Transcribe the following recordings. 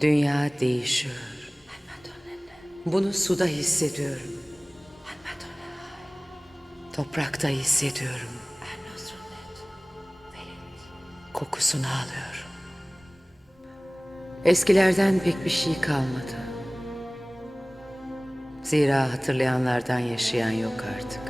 Dünya değişiyor. Bunu suda hissediyorum. Toprakta hissediyorum. Kokusunu alıyorum. Eskilerden pek bir şey kalmadı. Zira hatırlayanlardan yaşayan yok artık.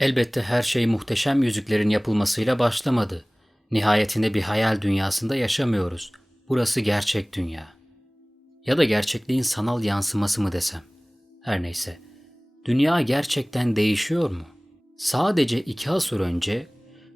Elbette her şey muhteşem yüzüklerin yapılmasıyla başlamadı. Nihayetinde bir hayal dünyasında yaşamıyoruz. Burası gerçek dünya. Ya da gerçekliğin sanal yansıması mı desem? Her neyse. Dünya gerçekten değişiyor mu? Sadece iki asır önce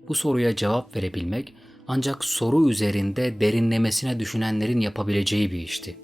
bu soruya cevap verebilmek ancak soru üzerinde derinlemesine düşünenlerin yapabileceği bir işti.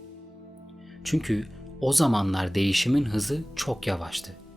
Çünkü o zamanlar değişimin hızı çok yavaştı.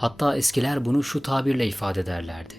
Hatta eskiler bunu şu tabirle ifade ederlerdi.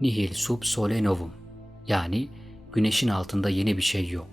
Nihil sub sole novum. Yani güneşin altında yeni bir şey yok.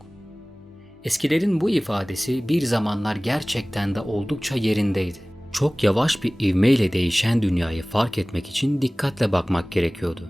Eskilerin bu ifadesi bir zamanlar gerçekten de oldukça yerindeydi. Çok yavaş bir ivmeyle değişen dünyayı fark etmek için dikkatle bakmak gerekiyordu.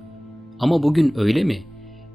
Ama bugün öyle mi?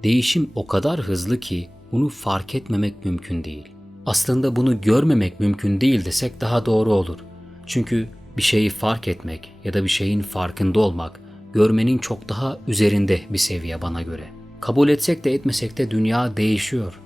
Değişim o kadar hızlı ki bunu fark etmemek mümkün değil. Aslında bunu görmemek mümkün değil desek daha doğru olur. Çünkü bir şeyi fark etmek ya da bir şeyin farkında olmak görmenin çok daha üzerinde bir seviye bana göre. Kabul etsek de etmesek de dünya değişiyor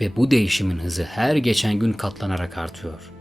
ve bu değişimin hızı her geçen gün katlanarak artıyor.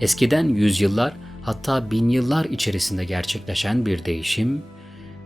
Eskiden yüzyıllar hatta bin yıllar içerisinde gerçekleşen bir değişim,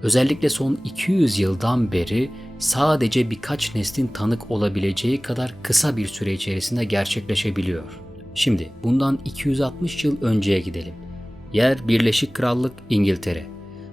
özellikle son 200 yıldan beri sadece birkaç neslin tanık olabileceği kadar kısa bir süre içerisinde gerçekleşebiliyor. Şimdi bundan 260 yıl önceye gidelim. Yer Birleşik Krallık İngiltere.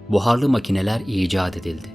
Buharlı makineler icat edildi.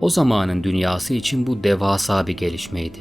O zamanın dünyası için bu devasa bir gelişmeydi.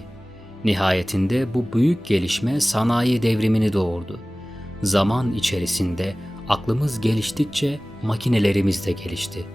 Nihayetinde bu büyük gelişme sanayi devrimini doğurdu. Zaman içerisinde aklımız geliştikçe makinelerimiz de gelişti.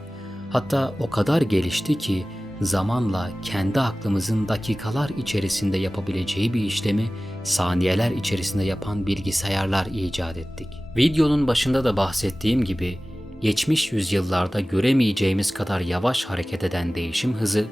Hatta o kadar gelişti ki zamanla kendi aklımızın dakikalar içerisinde yapabileceği bir işlemi saniyeler içerisinde yapan bilgisayarlar icat ettik. Videonun başında da bahsettiğim gibi geçmiş yüzyıllarda göremeyeceğimiz kadar yavaş hareket eden değişim hızı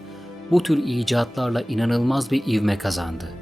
bu tür icatlarla inanılmaz bir ivme kazandı.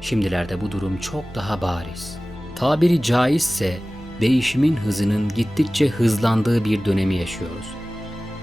Şimdilerde bu durum çok daha bariz. Tabiri caizse değişimin hızının gittikçe hızlandığı bir dönemi yaşıyoruz.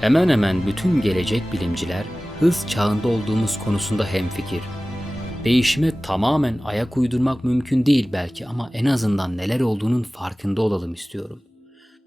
Hemen hemen bütün gelecek bilimciler hız çağında olduğumuz konusunda hemfikir. Değişime tamamen ayak uydurmak mümkün değil belki ama en azından neler olduğunun farkında olalım istiyorum.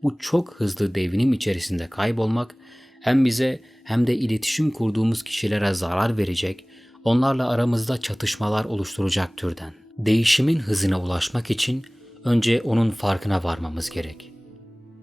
Bu çok hızlı devrim içerisinde kaybolmak hem bize hem de iletişim kurduğumuz kişilere zarar verecek, onlarla aramızda çatışmalar oluşturacak türden. Değişimin hızına ulaşmak için önce onun farkına varmamız gerek.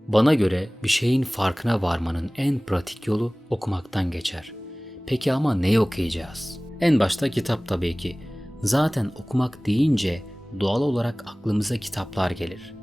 Bana göre bir şeyin farkına varmanın en pratik yolu okumaktan geçer. Peki ama ne okuyacağız? En başta kitap tabii ki. Zaten okumak deyince doğal olarak aklımıza kitaplar gelir.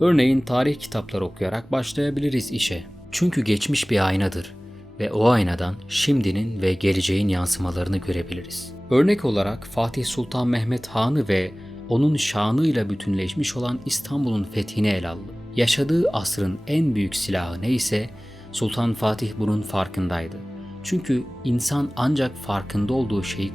Örneğin tarih kitapları okuyarak başlayabiliriz işe. Çünkü geçmiş bir aynadır ve o aynadan şimdinin ve geleceğin yansımalarını görebiliriz. Örnek olarak Fatih Sultan Mehmet Han'ı ve onun şanıyla bütünleşmiş olan İstanbul'un fethini ele alalım. Yaşadığı asrın en büyük silahı neyse Sultan Fatih bunun farkındaydı. Çünkü insan ancak farkında olduğu şeyi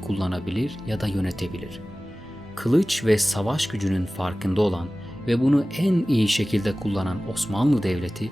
kullanabilir ya da yönetebilir. Kılıç ve savaş gücünün farkında olan ve bunu en iyi şekilde kullanan Osmanlı Devleti,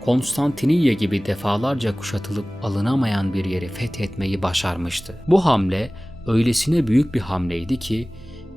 Konstantiniyye gibi defalarca kuşatılıp alınamayan bir yeri fethetmeyi başarmıştı. Bu hamle öylesine büyük bir hamleydi ki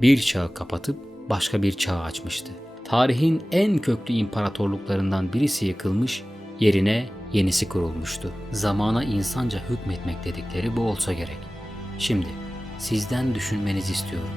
bir çağı kapatıp başka bir çağı açmıştı. Tarihin en köklü imparatorluklarından birisi yıkılmış, yerine yenisi kurulmuştu. Zamana insanca hükmetmek dedikleri bu olsa gerek. Şimdi sizden düşünmenizi istiyorum.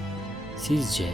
Sizce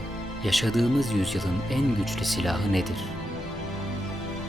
yaşadığımız yüzyılın en güçlü silahı nedir?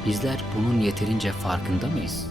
Bizler bunun yeterince farkında mıyız?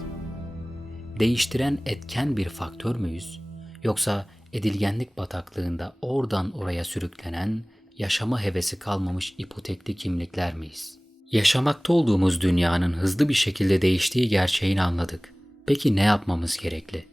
Değiştiren etken bir faktör müyüz? Yoksa edilgenlik bataklığında oradan oraya sürüklenen, yaşama hevesi kalmamış ipotekli kimlikler miyiz? Yaşamakta olduğumuz dünyanın hızlı bir şekilde değiştiği gerçeğini anladık. Peki ne yapmamız gerekli?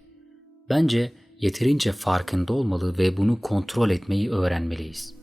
Bence yeterince farkında olmalı ve bunu kontrol etmeyi öğrenmeliyiz.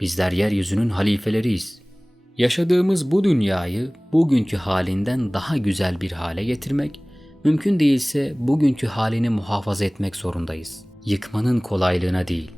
Bizler yeryüzünün halifeleriyiz. Yaşadığımız bu dünyayı bugünkü halinden daha güzel bir hale getirmek, mümkün değilse bugünkü halini muhafaza etmek zorundayız. Yıkmanın kolaylığına değil,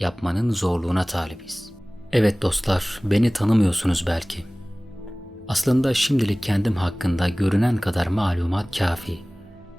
yapmanın zorluğuna talibiz. Evet dostlar, beni tanımıyorsunuz belki. Aslında şimdilik kendim hakkında görünen kadar malumat kafi.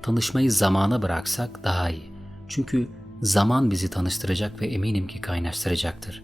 Tanışmayı zamana bıraksak daha iyi. Çünkü zaman bizi tanıştıracak ve eminim ki kaynaştıracaktır.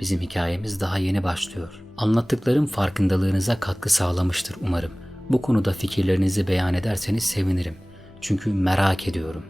Bizim hikayemiz daha yeni başlıyor. Anlattıklarım farkındalığınıza katkı sağlamıştır umarım. Bu konuda fikirlerinizi beyan ederseniz sevinirim. Çünkü merak ediyorum.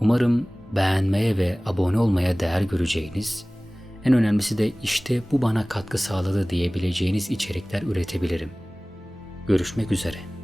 Umarım beğenmeye ve abone olmaya değer göreceğiniz, en önemlisi de işte bu bana katkı sağladı diyebileceğiniz içerikler üretebilirim. Görüşmek üzere.